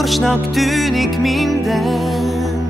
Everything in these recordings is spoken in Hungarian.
Másnak tűnik minden.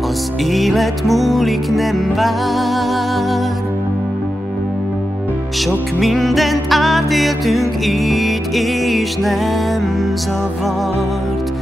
Az élet múlik, nem vár. Sok mindent átéltünk így, és nem zavart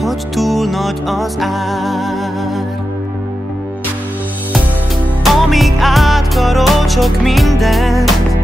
Hogy túl nagy az ár. Amíg átkarol sok mindent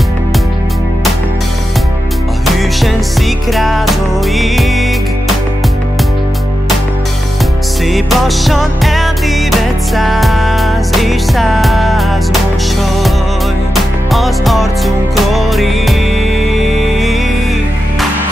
A hűsen szikrázóig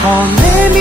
Ha nem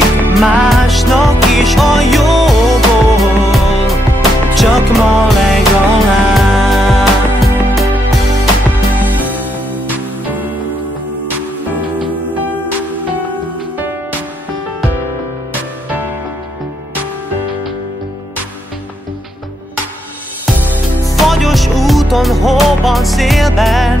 Fagyos úton, hóban, szélben?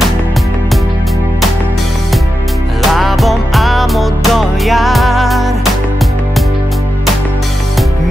Lábam álmoddal jár.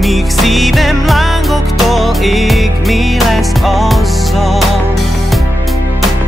Míg szívem lángoktól ég Mi lesz azzal?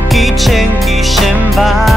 Kit senki sem vár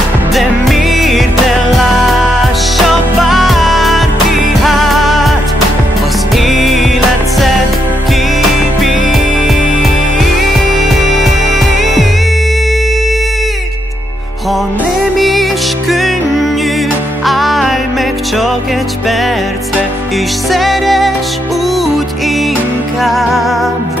nem is könnyű, állj meg csak egy percre, és szeres úgy inkább,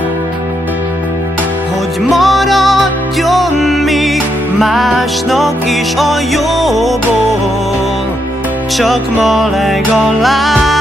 hogy maradjon még másnak is a jóból, csak ma legalább.